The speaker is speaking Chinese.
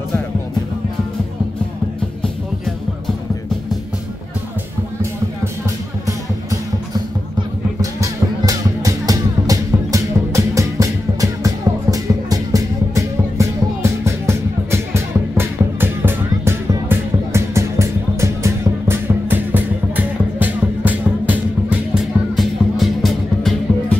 我在